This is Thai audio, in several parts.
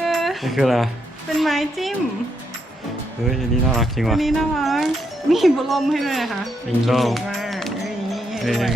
อ นี่คืออะไรเป็นไม้จิ้ม เฮ้ยอันนี้น่ารักจริงอัว่ะ นนี้น่ารักมีบลมให้ด้วยนะคะมีร่มมากเอ้ยนี่ให้นี่ด้วย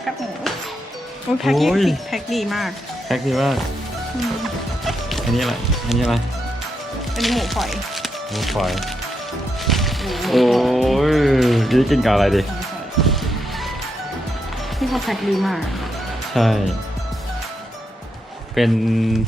แคบหมูโอ้ยแพ็คโอ้ยแพ็คดีมาก แพ็คดีมากอืม อันนี้อะไร อันนี้อะไรอันนี้หมูฝอยหมูฝอย โอ้ยนี่กินกับอะไรดิที่เขาแพ็คดีมาก ใช่ เป็น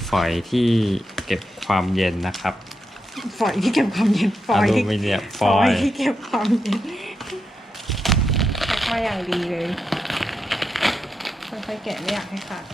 ฝอยที่เก็บความเย็นนะครับ ฝอยที่เก็บความเย็นฝออยลูที่มิเนียมฟฝออยยล์ที่เก็บความเย็นแพ็คมาอย่างดีเลยค่อยๆแกะไม่อยากให้ขาด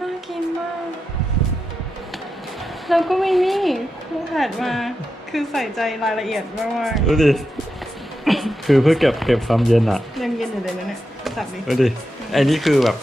น่ากินมากแล้วก็ไม่มีลูกหัดมา คือใส่ใจรายละเอียดมากดูดิ คือเพื่อเก็บเก็บความเย็นอะ ๆยังเย็นอยู่เลยนะเนี่ย จับดิดูดิไอ้นี่คือแบบ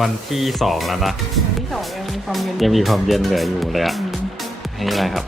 วันที่สองแล้วนะอันที่สองยังมีความเย็นยังมีความเย็นเหลืออยู่เลยอะอืมอันนี้อะไรครับ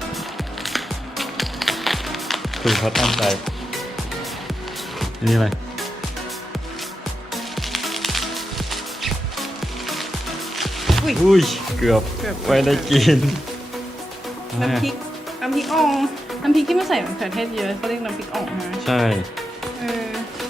คือเขาตั้งใจอันนี่อะไรอุ้ย อุ้ยเกือบเกือบไม่ได้กินน้ำพริกน้ำพริกอ่องน้ำพริกที่ไม่ใส่มะเขือเทศเยอะเขาเรียกน้ำพริกอ่องนะใช่ เออ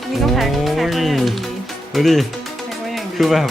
นี่ก็แพ็คแพ็คไว้อย่างดี ดูดิ แพ็คไว้อย่างดีคือแบบ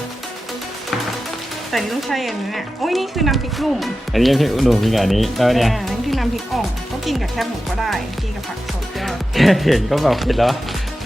แต่นี่ต้องใช้อย่างนี้เนี่ยโอ้ยนี่คือน้ำพริกหนุ่มอันนี้ยังพี่หนูมีกับอันนี้แล้วเนี่ย อ่านี่คือน้ำพริกอ่องก็กินกับแคบหมูก็ได้กินกับผักสดก็แค่เห็นก็แบบผิดแล้ว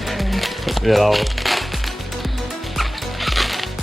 เออเดี๋ยวเรา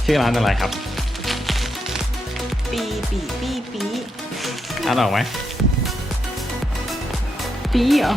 ชื่อร้านอะไรครับปีปีปีปีอ่านออกไหมปีเหรอ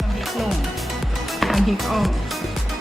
น้ำพริกหนุ่มน้ำพริกอ่องไ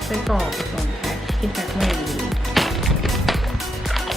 ส้กรอกสองแพ็คที่แพ็คมาอย่งดี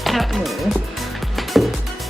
แคบหมู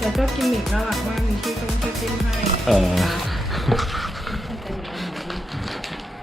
แล้วก็กิมมิกน่ารักมากมีที่ต้มที่จิ้มให้เออ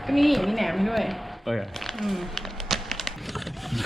ก็นี่มีแหนมด้วย โอเคอืม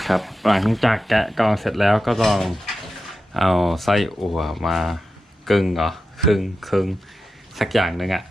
ครับ หลังจากแกะกล่องเสร็จแล้วก็ต้องเอาไส้อั่วมากึ่งเหรอครึ่งครึ่งสักอย่างหนึ่งอะ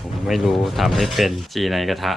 ผมไม่รู้ทำให้เป็นจีในกระทะ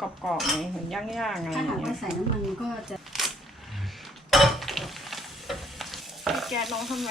กแล้วกรอบๆไงเหมือนย่างๆอะไรอถ้าย่าหากงเงี้ว่ายใส่น้ำมันก็จะแกะน้องทำไม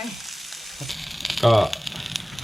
ก็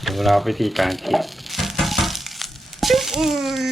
ดูแล้ววิธีการคิดอุ้ย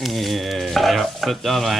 นี่นะครับสุดยอดไหม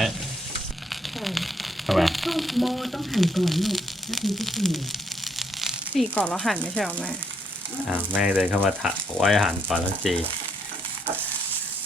ทำไมข้าวโมต้องหั่นก่อนลูกแล้วถึงจะสี่สี่ก่อนแล้วหั่นไม่ใช่หรอแม่ อ้าวแม่เดินเข้ามาถะไว้อาหารก่อนแล้วจี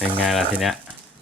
เป็นไงล่ะทีเนี้ย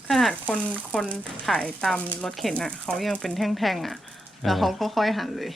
ขนาดคนคนขายตามรถเข็นอะเขายังเป็นแท่งๆอะ แล้วเออเขาก็ค่อยหั่นเลย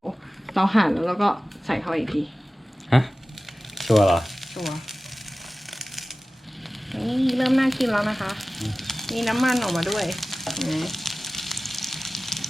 โอ้เราหั่นแล้วเราก็ใส่เข้าไปอีกทีฮะชัวร์เหรอชัวร์นี่เริ่มน่ากินแล้วนะคะ มีน้ำมันออกมาด้วยเห็นไหม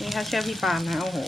นี่ถ้าเชื่อพี่ปาล์มนะโอ้โห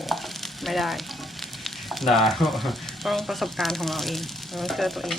ไม่ได้ดาวต้องประสบการณ์ของเราเองเราต้องเชื่อตัวเอง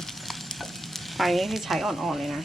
ไฟนี่คือใช้อ่อนๆเลยนะ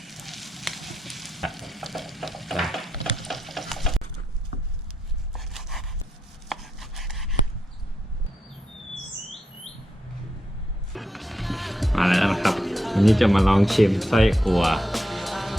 มาแล้วนะครับวันนี้จะมาลองชิมไส้อั่ว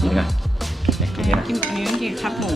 นี่กันอยากกินนี่นะกินอันนี้ต้องกินครับหมู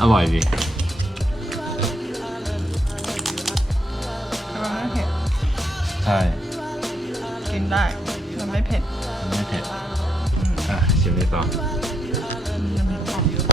อร่อยดี ใช่กินได้ มันไม่เผ็ดไม่เผ็ดอืมอะชิมนี่ต่อมันมีความเยอะ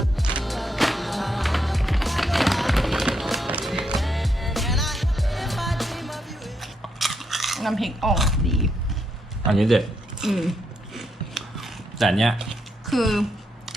น้ำพริกอ่องดี อันนี้เด็ด อืม แต่อันเนี้ย คือ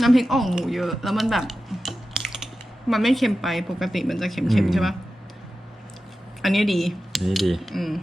น้ำพริกอ่องหมูเยอะ แล้วมันแบบ มันไม่เค็มไปปกติมันจะเค็มๆใช่ปะอันนี้ดี อันนี้ดี อืม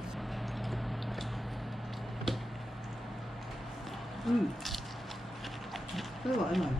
อืมอร่อยอร่อย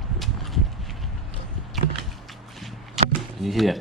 อันนี้ที่เด็ด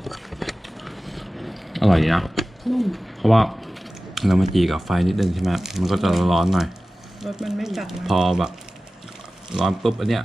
อร่อยดีนะ นุ่มเพราะว่าเรามาจีกับไฟนิดนึงใช่ไหมมันก็จะร้อนหน่อย รสมันไม่จัดมากพอแบบ ร้อนปุ๊บอันเนี้ย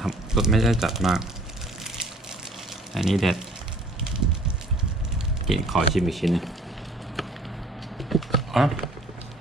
ทำรสไม่ได้จัดมาก อันนี้เด็ดกินขอชิมอีกชิ้นหนึงอะ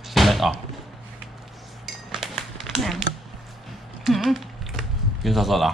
ชิมไม่ออก แหนมหืม กินสดๆเหรอ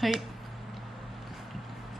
เฮ้ย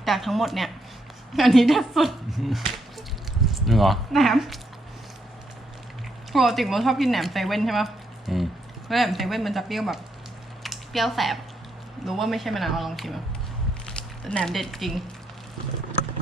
จากทั้งหมดเนี่ย อันนี้เด็ดสุดนี่เหรอ แหนมปกติโมชอบกินแหนมเซเว่นใช่ปะอืมแล้วแหนมเซเว่นมันจะเปรี้ยวแบบ เปรี้ยวแสบ รู้ว่าไม่ใช่มะนาวลองชิมอะแต่แหนมเด็ดจริง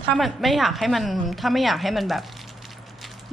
ถ้ามันไม่อยากให้มัน ถ้าไม่อยากให้มันแบบ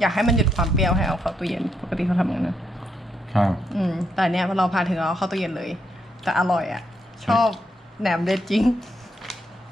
อยากให้มันหยุดความเปรี้ยวให้เอาเข้าตู้เย็น ปกติเขาทำอย่างนั้นนะ ใช่ อืม แต่เนี้ยพอเราพาถึงเราเอาเข้าตู้เย็นเลย แต่อร่อยอะ่ะ ชอบแหนมเด็ดจริง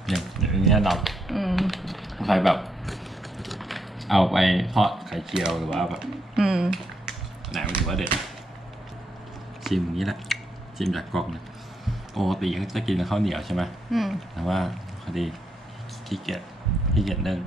อย่างอย่างนี้เราอืมใครแบบ เอาไปทอดไข่เจียวหรือว่าแบบอืมไหนมันถือว่าเด็ดชิมอย่างนี้แหละชิมจากกล่องเนี่ยปกติเขาจะกินกับข้าวเหนียวใช่ไหมอืมแต่ว่าพอดีขี้เกียจขี้เกียจนึ่ง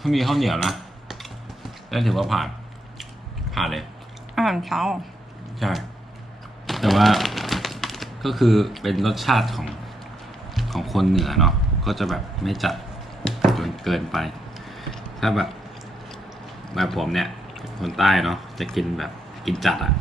ถ้ามีข้าวเหนียวนะนั่นถือว่าผ่าน ผ่านเลย อาหารเช้า ใช่ แต่ว่าก็คือเป็นรสชาติของของคนเหนือเนาะก็จะแบบไม่จัดจนเกินไป ถ้าแบบแบบผมเนี่ย คนใต้เนาะจะกินแบบกินจัดอะ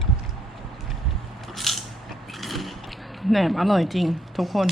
แหนมอร่อยจริงทุกคน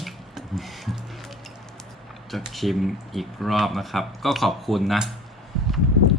จะชิมอีกรอบนะครับ ก็ขอบคุณนะ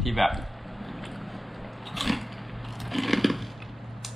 ที่แบบ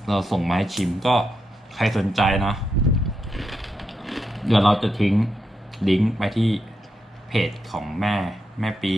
เราส่งมาให้ชิมก็ใครสนใจนะ เดี๋ยวเราจะทิ้งลิงก์ไปที่เพจของแม่แม่ปี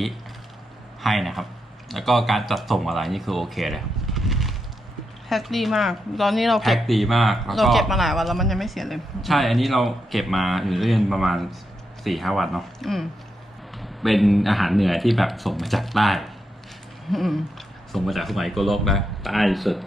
ให้นะครับ แล้วก็การจัดส่งอะไรนี่คือโอเคเลยครับแพ็คดีมาก ตอนนี้เราแพ็เก็คบดีมากแล้วเราก็เก็บมาหลายวันแล้วมันยังไม่เสียเลย ใช่อันนี้เราเก็บมาอยู่เรื่อยประมาณสี่ห้าวันเนาะอืมเป็นอาหารเหนือที่แบบส่งมาจากใต้ อืม ส่งมาจากสมัยโกโลกนะใต้สุด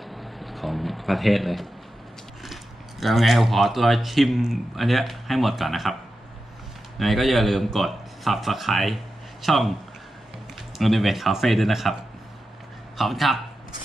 ของประเทศเลย แล้วไงผมขอตัวชิมอันเนี้ยให้หมดก่อนนะครับไงก็อย่าลืมกด subscribe ช่อง u n i v e r s Cafe ด้วยนะครับ ขอบคุณครับ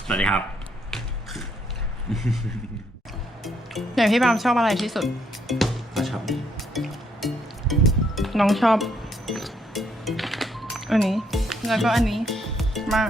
สวัสดีครับอย่างพี่ปาล์มชอบอะไรที่สุด ก็ชอบน้องชอบ อันนี้ แล้วก็อันนี้มาก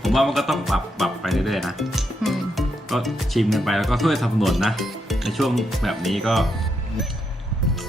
ผมว่ามันก็ต้องปรับปรับไปเรื่อยๆนะ อืม ก็ชิมกันไปแล้วก็ช่วยสนับสนุนนะ ในช่วงแบบนี้ก็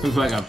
ช่วยๆกับ